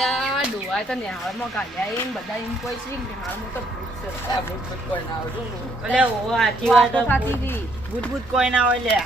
અલ્યા ડોહાએ તો નેહાળમાં કાઢ્યા એમ બધા એમ કોઈ છે નેહાળમાં તો ભૂત છે ભૂત ભૂત કોઈ ના ને. અલે ઓ હાચી વાત થતી હતી. ભૂત ભૂત કોઈ ના હોય લે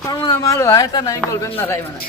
પણ મને માલુમ હાય તો નહીં બોલ ના મને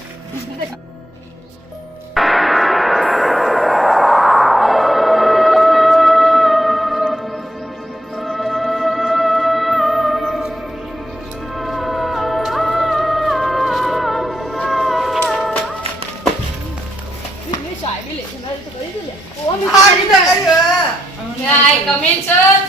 ન્યાય કમેન્ટ સર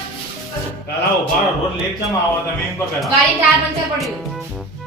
કાલા ઊભા રોજ લેટ કેમ આવો? તમે એમ તો પેલા ગાડી ટાયર પંચર પડ્યું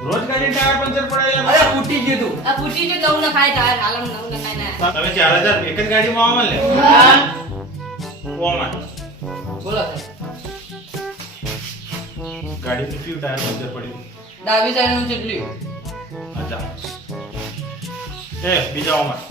રોજ ગાડી ટાયર પંચર પડે હે? અરે ફૂટી ગયું તું. આ ફૂટી જો ના ખાય ટાયર હાલમ નવું નખાય ના. તમે ચાર હજાર એક જ ગાડીમાં આવો ને હા. ઓમાં બોલો ગાડી ગાડીનું કયું ટાયર પંચર પડ્યું? ડાબી સાઈડનું ચીટલ્યું અચ્છા. એ બીજા ઓમાં.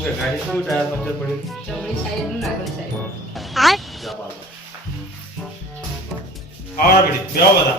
શું કે ગાડી કયું ટાયર પંચર પડ્યું જમણી સાઈડનું નાગલી સાઈડ જા પાડો. આવો બેટી બેહો બધા.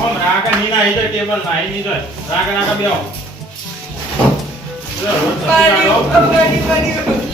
ઓમ રાકા નીના ઈધર ટેબલ ના ઈ ની જોય રાકા રાકા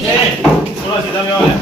એ, થોડા સીધા બેહો લે.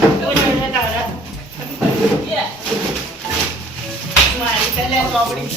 મારી ચોપડી.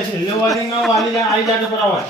ના જા, આઈ જાતે પર આવો.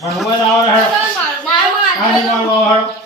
પણ આવો હેડો. આની માં આવો હેડો.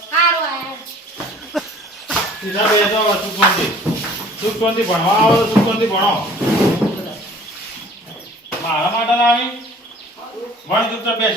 સીધા બેસો, સુખવંતી. સુખવંતી ભણવા આવો તો સુખવંતી ભણો. મારા માટે આવી? ભણ ચૂપચાપ બેસ.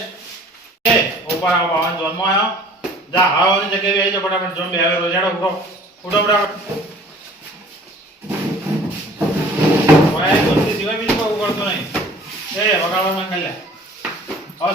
એ, ઉપર આવો, બાવન ઝોનમાં આવો. જા, આવવાની જગ્યાએ બેસી જા ફટાફટ. ઝોન બે હવે રોજાડો, ઉઠો. ઉઠો ફટાફટ. ઓય, દોસ્તી સિવાય બીજું કોઈ ઉઘડતું નહીં. એ, વગાડવાનું કરી લે. હવે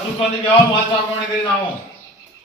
મોજ પાકવણી કરીને આવો.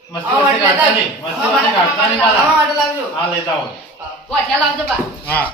મસ્તી મસ્તી કાઢતા નહીં. મસ્તી મસ્તી કાઢતા નહીં પાછા. આવો એટલે લાવજો. હા લેતા હોય વાઠિયા લાવજો બા. હા.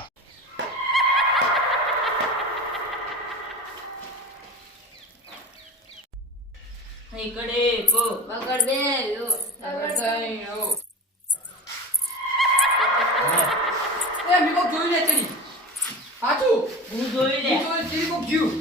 નીકળે કો બગડ બે યો એ મી જોઈ લે હું જોઈ લે જોઈ જ્યું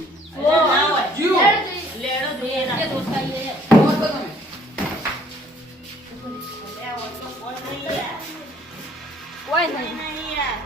કોઈ નહીં યાર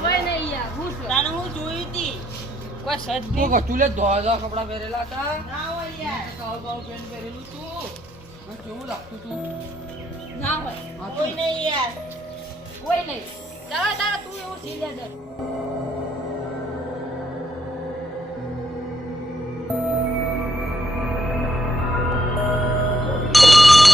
કોઈ નહીં હું તાને હું જોઈ હતી કોઈ સજ કોક નહીં અતુલે કપડા પહેરેલા હતા ના હોય. યાર કાળું કાળું પેન્ટ પહેરેલું તું મને કેવું લાગતું તું ના હોય કોઈ નહીં યાર. કોઈ નહીં. ચાલો તારા તું એવું સી લે દર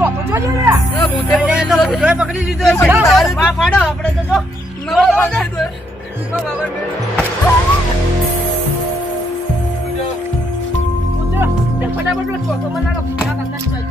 તો તો લે એ ભૂતે પકડી લીધો, પકડી પાડો આપણે તો જો. નવો. તે ફટાફટ ચોથો મને લાગે ભૂલા કાકા જ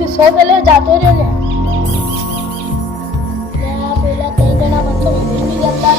ભૂત સો ગલે જાતો રહ્યો ને પેલા ત્રણ જણા તો જતા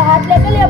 હાથ લે કે લે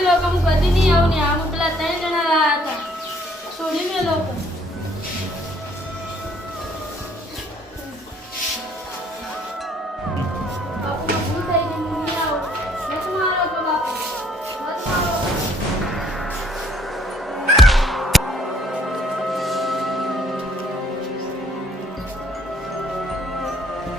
મેલો કે હું કદી નહીં આવું ને આમ પેલા ત્રણ જણા રહ્યા હતા. છોડી મેલો કે